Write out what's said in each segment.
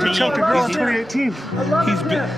to choke a girl in 2018. He's been.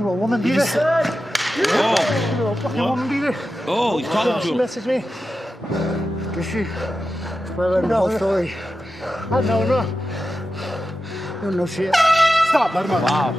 A woman beat it. Oh, A fucking woman beat it. oh, he's talking She to him. messaged me. Did she? Well, I know the whole story. I know, no. No, no shit. Stop, let him out. Wow.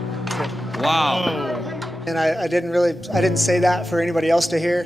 Wow. And I, I didn't really, I didn't say that for anybody else to hear,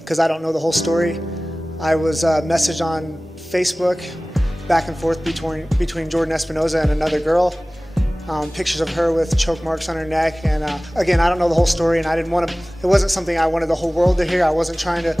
because I don't know the whole story. I was uh, messaged on Facebook, back and forth between between Jordan Espinosa and another girl. Um, pictures of her with choke marks on her neck, and uh, again, I don't know the whole story, and I didn't want to. It wasn't something I wanted the whole world to hear. I wasn't trying to.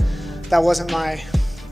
That wasn't my.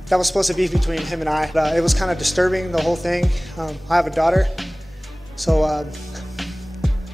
That was supposed to be between him and I. Uh, it was kind of disturbing the whole thing. Um, I have a daughter, so. Uh,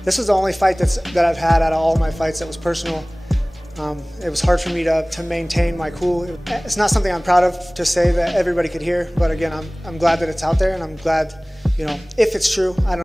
this was the only fight that's, that I've had out of all my fights that was personal. Um, it was hard for me to, to maintain my cool. It's not something I'm proud of to say that everybody could hear, but again, I'm, I'm glad that it's out there and I'm glad, you know, if it's true, I don't